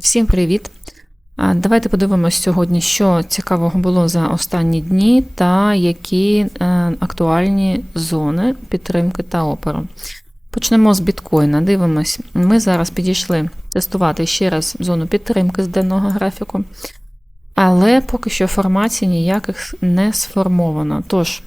Всім привіт! Давайте подивимось сьогодні, що цікавого було за останні дні та які е, актуальні зони підтримки та опору. Почнемо з біткоїна. Дивимось. Ми зараз підійшли тестувати ще раз зону підтримки з денного графіку, але поки що формацій ніяких не сформовано. Тож,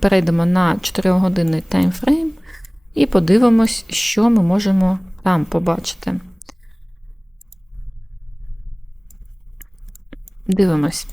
перейдемо на 4-годинний таймфрейм і подивимось, що ми можемо там побачити. Дивимось.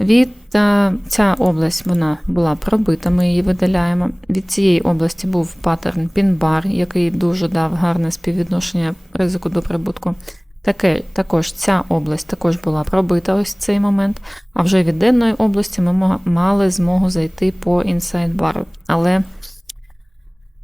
Від е, ця область вона була пробита, ми її видаляємо. Від цієї області був паттерн пінбар, який дуже дав гарне співвідношення ризику до прибутку. Таке, Також ця область також була пробита ось цей момент. А вже від денної області ми мали змогу зайти по інсайд бару. Але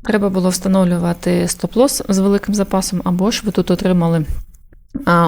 треба було встановлювати стоп-лосс з великим запасом, або ж ви тут отримали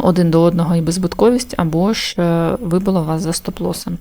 один до одного і безбутковість, або ж е, вибило вас за стоп-лосом.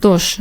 Тож,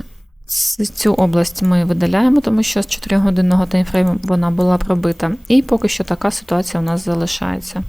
цю область ми видаляємо, тому що з 4-годинного таймфрейму вона була пробита. І поки що така ситуація у нас залишається.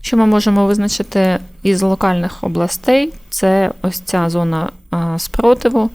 Що ми можемо визначити із локальних областей, це ось ця зона спротиву,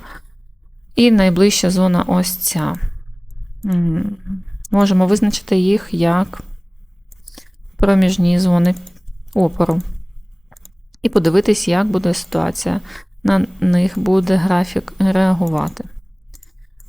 і найближча зона ось ця. Можемо визначити їх як проміжні зони опору. І подивитись, як буде ситуація. На них буде графік реагувати.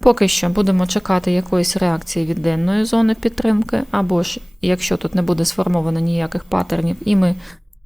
Поки що будемо чекати якоїсь реакції від денної зони підтримки, або ж, якщо тут не буде сформовано ніяких паттернів, і ми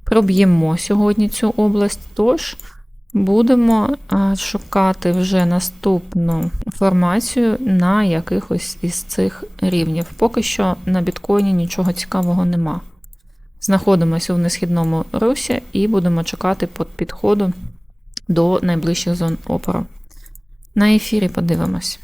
проб'ємо сьогодні цю область, тож будемо шукати вже наступну формацію на якихось із цих рівнів. Поки що на біткоїні нічого цікавого нема. Знаходимося у несхідному русі і будемо чекати підходу до найближчих зон опору. На ефірі подивимось.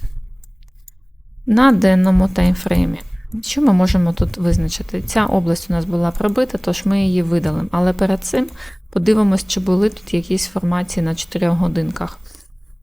На денному таймфреймі. Що ми можемо тут визначити? Ця область у нас була пробита, тож ми її видалимо. Але перед цим подивимось, чи були тут якісь формації на 4 годинках.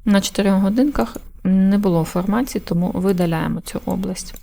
На 4 годинках не було формації, тому видаляємо цю область.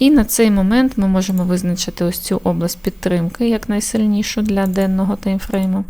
І на цей момент ми можемо визначити ось цю область підтримки як найсильнішу для денного таймфрейму.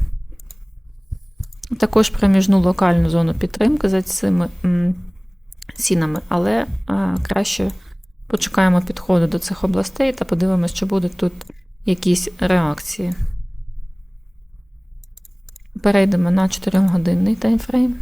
Також проміжну локальну зону підтримки за цими цінами, але а, краще почекаємо підходу до цих областей та подивимося, чи будуть тут якісь реакції. Перейдемо на 4-годинний таймфрейм.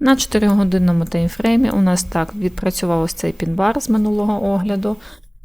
На 4-годинному таймфреймі у нас так відпрацював ось цей пінбар з минулого огляду.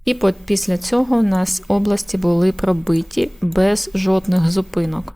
І після цього у нас області були пробиті без жодних зупинок.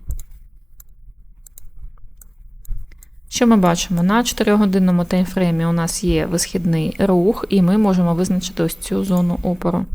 Що ми бачимо? На 4-годинному таймфреймі у нас є висхідний рух, і ми можемо визначити ось цю зону опору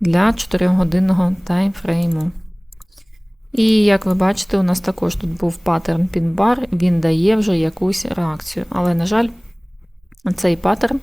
для 4-годинного таймфрейму. І як ви бачите, у нас також тут був паттерн пін-бар, він дає вже якусь реакцію. Але, на жаль, цей паттерн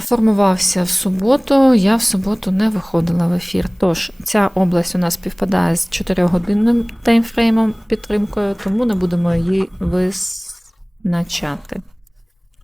формувався в суботу, я в суботу не виходила в ефір. Тож, ця область у нас співпадає з 4-годинним таймфреймом підтримкою, тому не будемо її визначати.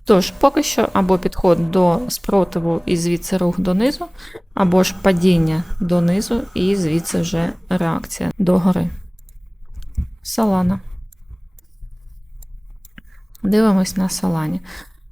Тож, поки що або підход до спротиву і звідси рух донизу, або ж падіння донизу, і звідси вже реакція догори. Салана. Дивимось на салані.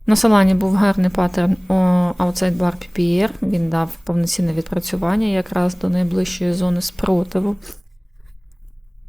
На салані був гарний паттерн Outside Bar PPR, він дав повноцінне відпрацювання якраз до найближчої зони спротиву.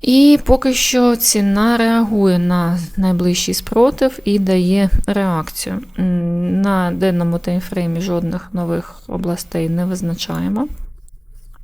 І поки що ціна реагує на найближчий спротив і дає реакцію. На денному таймфреймі жодних нових областей не визначаємо.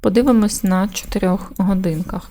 Подивимось на 4 годинках.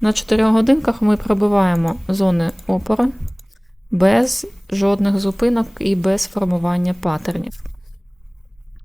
На 4 годинках ми пробиваємо зони опору без жодних зупинок і без формування паттернів.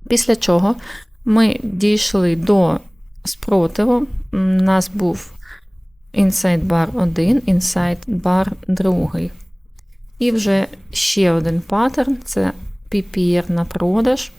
Після чого ми дійшли до спротиву. У нас був Inside Bar 1, Inside Bar 2. І вже ще один паттерн це PPR на продаж,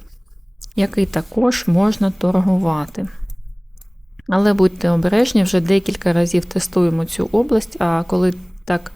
який також можна торгувати. Але будьте обережні, вже декілька разів тестуємо цю область, а коли так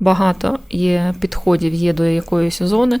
багато є підходів є до якоїсь зони,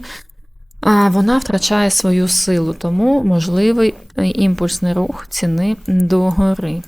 вона втрачає свою силу, тому можливий імпульсний рух ціни догори.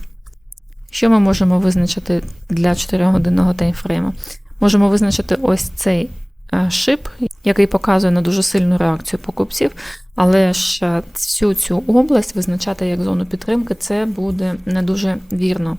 Що ми можемо визначити для 4-годинного таймфрейму? Можемо визначити ось цей е, шип, який показує на дуже сильну реакцію покупців, але ж е, всю цю область визначати як зону підтримки це буде не дуже вірно.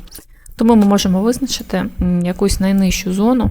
Тому ми можемо визначити якусь найнижчу зону,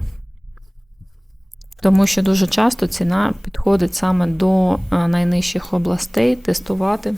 тому що дуже часто ціна підходить саме до е, найнижчих областей, тестувати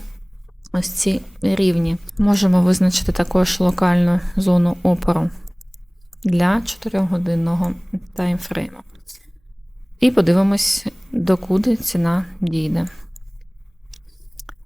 ось ці рівні. Можемо визначити також локальну зону опору для 4-годинного таймфрейму. І подивимось, докуди ціна дійде.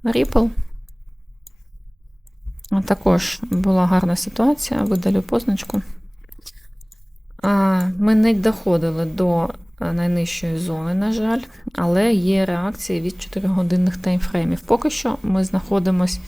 Ripple. Також була гарна ситуація, видалю позначку. Ми не доходили до найнижчої зони, на жаль, але є реакції від 4-годинних таймфреймів. Поки що ми знаходимося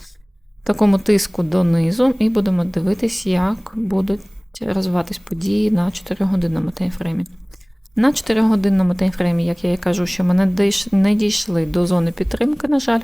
в такому тиску донизу і будемо дивитись, як будуть розвиватись події на 4-годинному таймфреймі. На 4-годинному таймфреймі, як я і кажу, що ми не дійшли до зони підтримки, на жаль,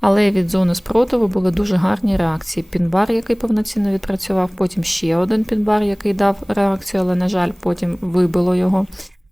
але від зони спротиву були дуже гарні реакції. Пінбар, який повноцінно відпрацював, потім ще один пінбар, який дав реакцію, але, на жаль, потім вибило його.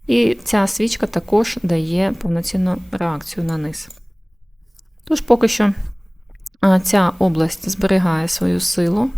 І ця свічка також дає повноцінну реакцію на низ. Тож поки що ця область зберігає свою силу.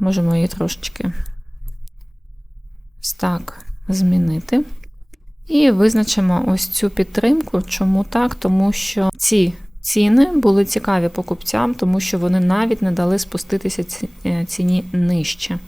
Можемо її трошечки так змінити. І визначимо ось цю підтримку. Чому так? Тому що ці ціни були цікаві покупцям, тому що вони навіть не дали спуститися е, ціні нижче.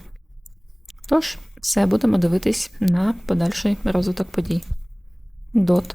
Тож, все, будемо дивитись на подальший розвиток подій. DOT.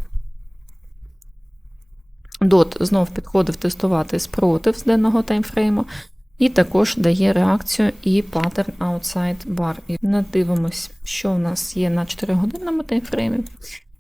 DOT знов підходив тестувати спротив з денного таймфрейму. І також дає реакцію і паттерн outside bar. І надивимось, що в нас є на 4-годинному таймфреймі.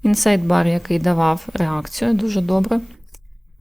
Inside bar, який давав реакцію, дуже добре.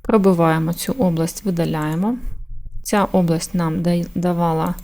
Пробиваємо цю область, видаляємо. Ця область нам давала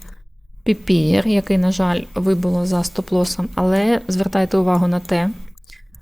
PPR, який, на жаль, вибило за стоп-лосом, але звертайте увагу на те,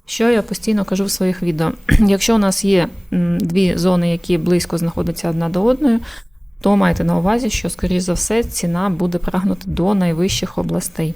що я постійно кажу в своїх відео. Якщо у нас є дві зони, які близько знаходяться одна до одної, то майте на увазі, що, скоріш за все, ціна буде прагнути до найвищих областей.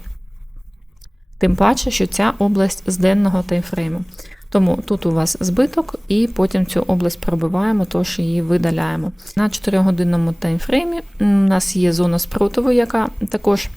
Тим паче, що ця область з денного таймфрейму. Тому тут у вас збиток, і потім цю область пробиваємо, тож її видаляємо. На 4-годинному таймфреймі у нас є зона спротиву, яка також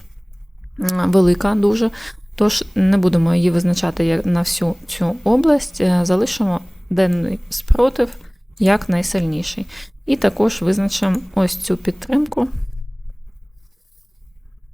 велика дуже. Тож не будемо її визначати на всю цю область, е, залишимо денний спротив як найсильніший. І також визначимо ось цю підтримку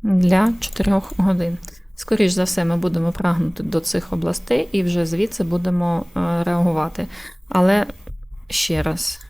для 4 годин. Скоріш за все, ми будемо прагнути до цих областей і вже звідси будемо е, реагувати. Але ще раз,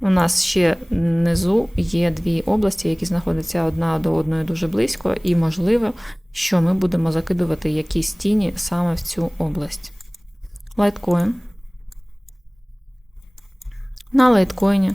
у нас ще внизу є дві області, які знаходяться одна до одної дуже близько, і можливо, що ми будемо закидувати якісь тіні саме в цю область. Лайткоін. На лайткоїні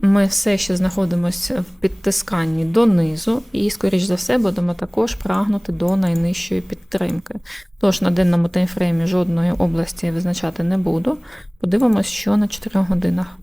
ми все ще знаходимося в підтисканні донизу, і, скоріш за все, будемо також прагнути до найнижчої підтримки. Тож на денному таймфреймі жодної області визначати не буду. Подивимось, що на 4 годинах.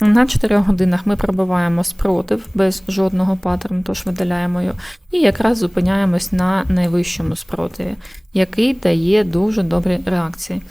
На 4 годинах ми пробиваємо спротив без жодного паттерну, тож видаляємо його, і якраз зупиняємось на найвищому спротиві, який дає дуже добрі реакції.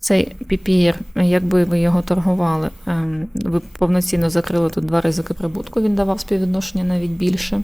Цей PPR, якби ви його торгували, ем, ви повноцінно закрили тут два ризики прибутку, він давав співвідношення навіть більше.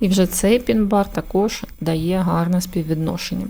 І вже цей пінбар також дає гарне співвідношення.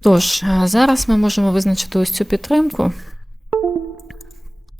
Тож, е, зараз ми можемо визначити ось цю підтримку,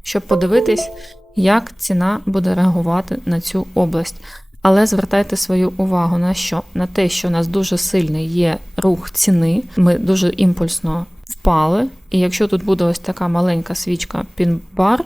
щоб подивитись, як ціна буде реагувати на цю область. Але звертайте свою увагу на що? На те, що у нас дуже сильний є рух ціни, ми дуже імпульсно впали. І якщо тут буде ось така маленька свічка пін-бар,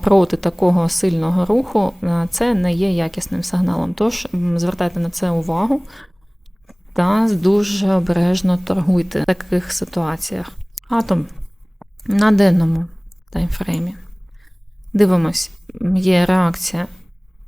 проти такого сильного руху, це не є якісним сигналом. Тож звертайте на це увагу та дуже обережно торгуйте в таких ситуаціях. Атом на денному таймфреймі. Дивимось, є реакція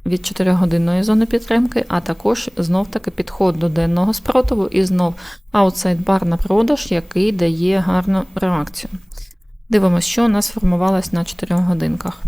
від 4-годинної зони підтримки, а також знов-таки підход до денного спротиву і знов аутсайд бар на продаж, який дає гарну реакцію. Дивимося, що у нас формувалось на 4 годинках.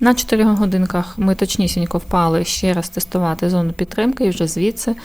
На 4 годинках ми точнісінько впали ще раз тестувати зону підтримки і вже звідси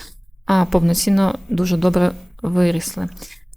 повноцінно дуже добре вирісли.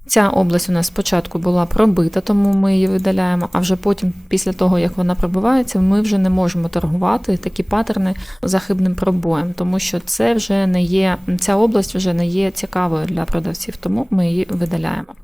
Ця область у нас спочатку була пробита, тому ми її видаляємо, а вже потім, після того, як вона пробивається, ми вже не можемо торгувати такі паттерни захибним пробоєм, тому що це вже не є, ця область вже не є цікавою для продавців, тому ми її видаляємо.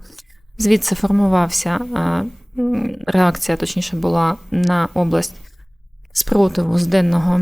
Звідси формувався реакція, точніше, була на область спротиву з денного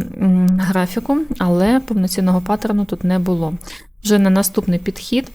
графіку, але повноцінного паттерну тут не було. Вже на наступний підхід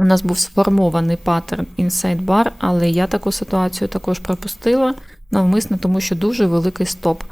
у нас був сформований паттерн Inside Bar, але я таку ситуацію також пропустила навмисно, тому що дуже великий стоп.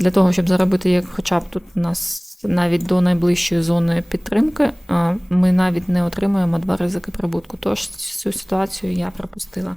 Для того, щоб заробити, як хоча б тут у нас навіть до найближчої зони підтримки, ми навіть не отримуємо два ризики прибутку. Тож цю ситуацію я пропустила.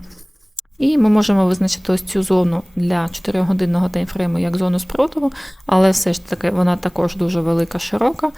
І ми можемо визначити ось цю зону для 4-годинного таймфрейму як зону спротиву, але все ж таки вона також дуже велика, широка.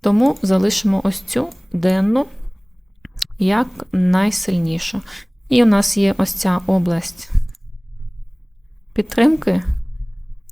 Тому залишимо ось цю денну як найсильнішу. І у нас є ось ця область підтримки,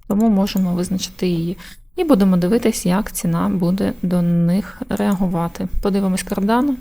тому можемо визначити її. І будемо дивитись, як ціна буде до них реагувати. Подивимось кардану.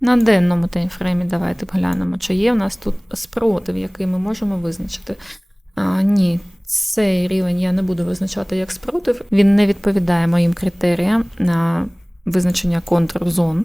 На денному таймфреймі давайте поглянемо, чи є в нас тут спротив, який ми можемо визначити. А, ні, цей рівень я не буду визначати як спротив. Він не відповідає моїм критеріям на визначення контрзон.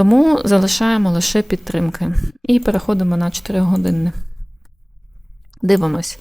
Тому залишаємо лише підтримки. І переходимо на 4 години. Дивимось.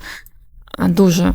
Дуже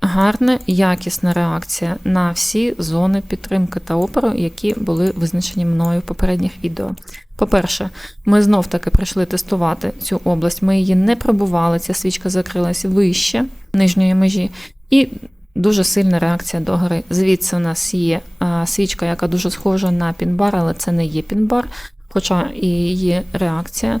гарна, якісна реакція на всі зони підтримки та опору, які були визначені мною в попередніх відео. По-перше, ми знов таки прийшли тестувати цю область. Ми її не пробували, ця свічка закрилась вище нижньої межі, і дуже сильна реакція догори. Звідси у нас є свічка, яка дуже схожа на пінбар, але це не є пінбар, хоча і є реакція,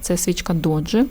це свічка доджі.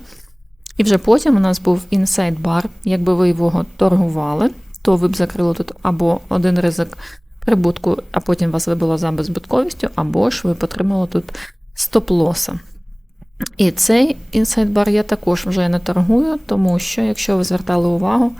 І вже потім у нас був інсайд бар. Якби ви його торгували, то ви б закрили тут або один ризик прибутку, а потім вас вибило за безбутковістю, або ж ви б отримали тут стоп-лоса. І цей інсайд бар я також вже не торгую, тому що, якщо ви звертали увагу,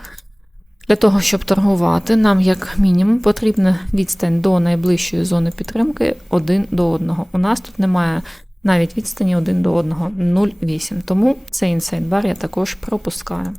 для того, щоб торгувати, нам як мінімум потрібна відстань до найближчої зони підтримки 1 до 1. У нас тут немає навіть відстані 1 до 1, 0,8. Тому цей інсайд бар я також пропускаю.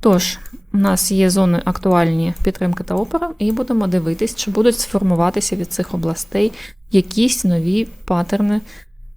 Тож, у нас є зони актуальні підтримки та опора, і будемо дивитись, чи будуть сформуватися від цих областей якісь нові паттерни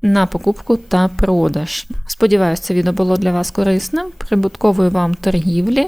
на покупку та продаж. Сподіваюсь, це відео було для вас корисним. Прибуткової вам торгівлі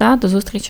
та до зустрічі!